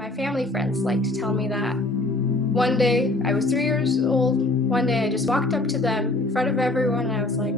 my family friends like to tell me that one day I was three years old. One day I just walked up to them in front of everyone and I was like,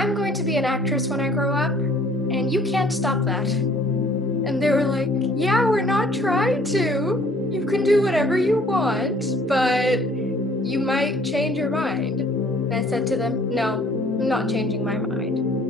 I'm going to be an actress when I grow up, and you can't stop that. And they were like, Yeah, we're not trying to. You can do whatever you want, but you might change your mind. And I said to them, No, I'm not changing my mind.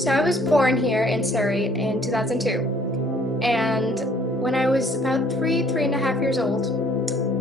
So I was born here in Surrey in 2002. And when I was about three, three and a half years old,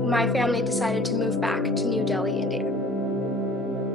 my family decided to move back to New Delhi, India.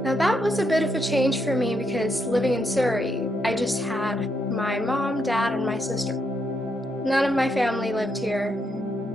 Now, that was a bit of a change for me because living in Surrey, I just had my mom, dad, and my sister. None of my family lived here.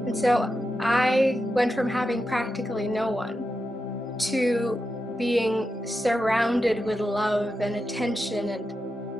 And so I went from having practically no one to being surrounded with love and attention and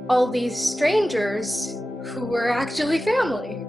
all these strangers who were actually family.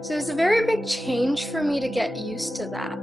So it was a very big change for me to get used to that,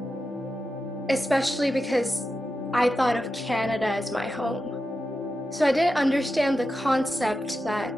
especially because I thought of Canada as my home. So I didn't understand the concept that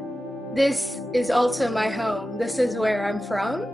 this is also my home, this is where I'm from.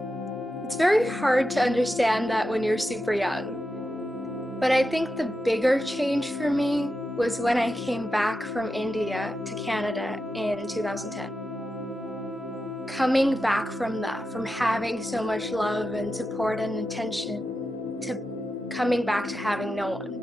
It's very hard to understand that when you're super young. But I think the bigger change for me was when I came back from India to Canada in 2010. Coming back from that, from having so much love and support and attention, to coming back to having no one.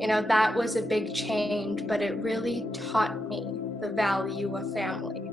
You know, that was a big change, but it really taught me the value of family.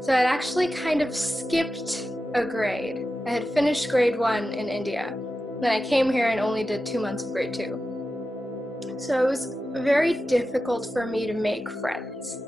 So I'd actually kind of skipped a grade. I had finished grade one in India. Then I came here and only did two months of grade two. So it was very difficult for me to make friends.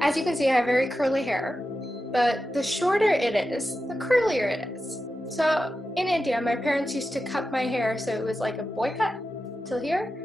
As you can see, I have very curly hair, but the shorter it is, the curlier it is. So in India, my parents used to cut my hair so it was like a boy cut till here,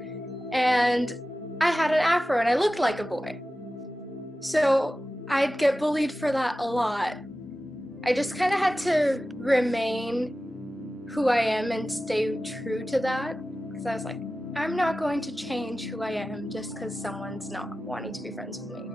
and I had an afro and I looked like a boy. So I'd get bullied for that a lot. I just kind of had to remain who I am and stay true to that because I was like, I'm not going to change who I am just because someone's not wanting to be friends with me.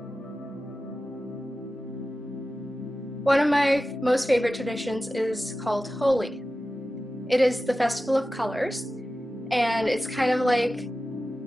One of my most favorite traditions is called Holi. It is the festival of colors, and it's kind of like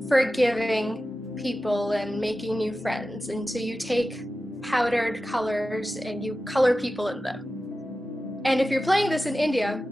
forgiving people and making new friends. And so you take powdered colors and you color people in them. And if you're playing this in India,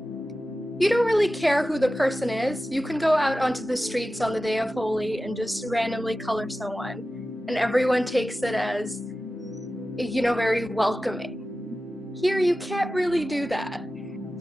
you don't really care who the person is. You can go out onto the streets on the day of Holi and just randomly color someone, and everyone takes it as, you know, very welcoming. Here, you can't really do that.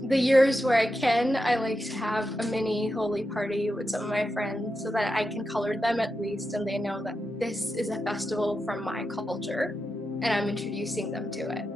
The years where I can, I like to have a mini Holi party with some of my friends so that I can color them at least and they know that this is a festival from my culture and I'm introducing them to it.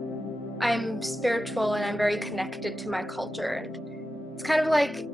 I'm spiritual and I'm very connected to my culture it's kind of like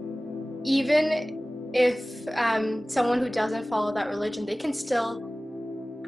even if um, someone who doesn't follow that religion, they can still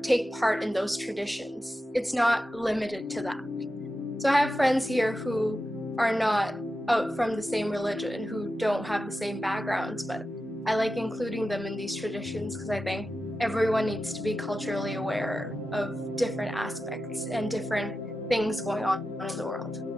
take part in those traditions. It's not limited to that. So I have friends here who are not out from the same religion, who don't have the same backgrounds, but I like including them in these traditions because I think everyone needs to be culturally aware of different aspects and different things going on in the world.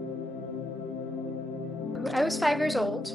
I was five years old,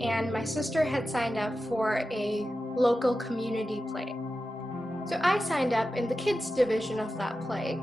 and my sister had signed up for a local community play. So I signed up in the kids division of that play.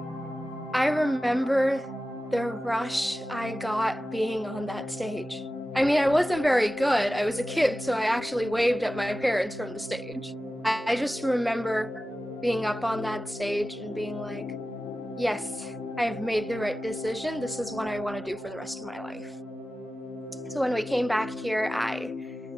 I remember the rush I got being on that stage. I mean, I wasn't very good. I was a kid, so I actually waved at my parents from the stage. I just remember being up on that stage and being like, yes, I've made the right decision. This is what I want to do for the rest of my life. So when we came back here, I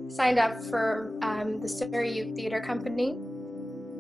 signed up for um, the Surrey Youth Theatre Company,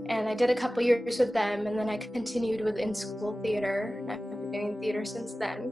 and I did a couple years with them, and then I continued with in school theater. I've been doing theater since then.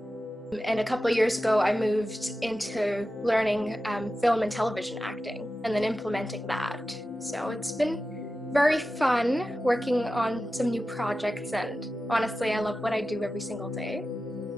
And a couple years ago, I moved into learning um, film and television acting, and then implementing that. So it's been very fun working on some new projects, and honestly, I love what I do every single day.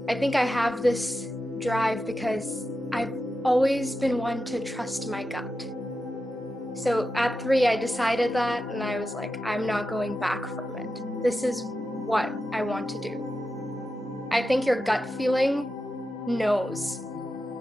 I think I have this drive because I've always been one to trust my gut. So at three, I decided that, and I was like, I'm not going back from it. This is what I want to do. I think your gut feeling knows.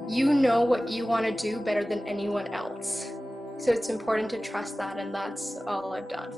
You know what you want to do better than anyone else. So it's important to trust that, and that's all I've done.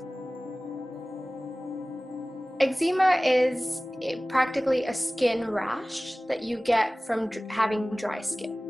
Eczema is eh, practically a skin rash that you get from having dry skin.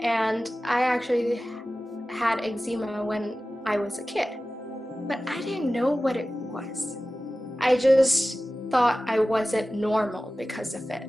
And I actually had eczema when I was a kid, but I didn't know what it was. I just thought I wasn't normal because of it.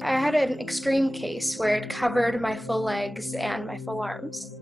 I had an extreme case where it covered my full legs and my full arms.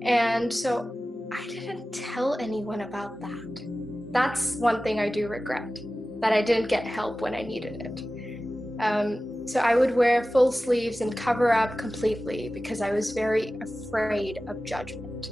And so I didn't tell anyone about that. That's one thing I do regret that I didn't get help when I needed it. Um, so I would wear full sleeves and cover up completely because I was very afraid of judgment.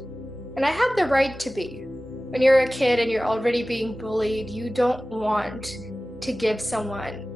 And I had the right to be. When you're a kid and you're already being bullied, you don't want to give someone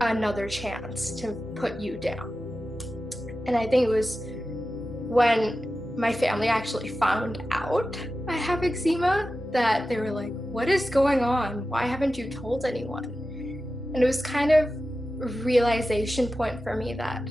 another chance to put you down. And I think it was when my family actually found out I have eczema that they were like, What is going on? Why haven't you told anyone? And it was kind of realization point for me that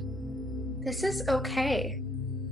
this is okay.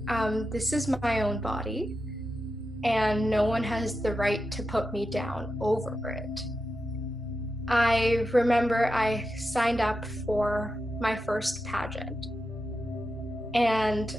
Um, this is my own body, and no one has the right to put me down over it. I remember I signed up for my first pageant, and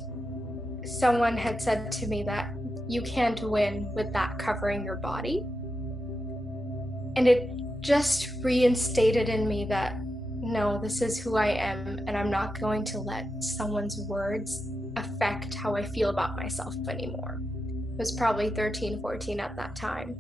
someone had said to me that you can't win with that covering your body. And it just reinstated in me that no, this is who I am, and I'm not going to let someone's words affect how I feel about myself anymore. I was probably 13, 14 at that time.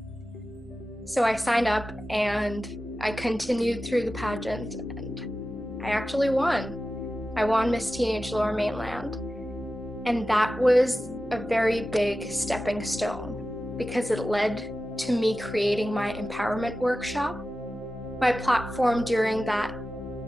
So I signed up and I continued through the pageant, and I actually won. I won Miss Teenage Lower Mainland. And that was a very big stepping stone because it led to me creating my empowerment workshop. My platform during that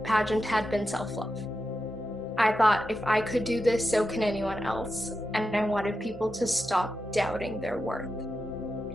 pageant had been self love. I thought if I could do this, so can anyone else. And I wanted people to stop doubting their worth.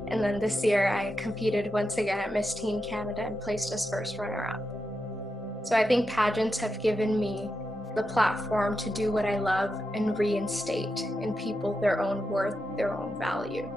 And then this year, I competed once again at Miss Teen Canada and placed as first runner up. So I think pageants have given me the platform to do what I love and reinstate in people their own worth, their own value.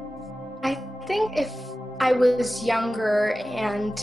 I think if I was younger and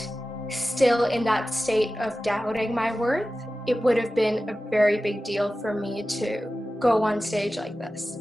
still in that state of doubting my worth, it would have been a very big deal for me to go on stage like this.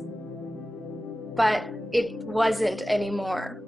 But it wasn't anymore.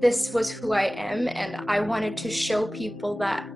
This was who I am, and I wanted to show people that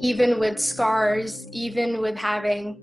even with scars, even with having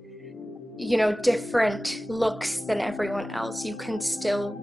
you know different looks than everyone else you can still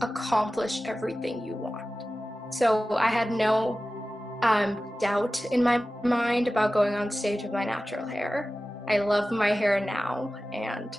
accomplish everything you want so i had no um, doubt in my mind about going on stage with my natural hair. I love my hair now and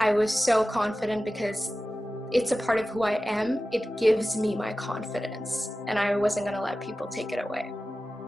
i was so confident because it's a part of who i am. It gives me my confidence and i wasn't going to let people take it away.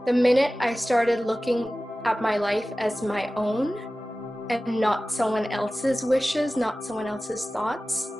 The minute i started looking at my life as my own and not someone else's wishes, not someone else's thoughts,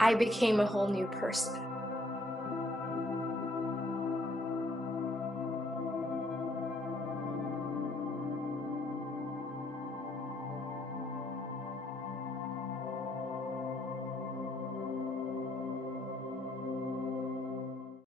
I became a whole new person.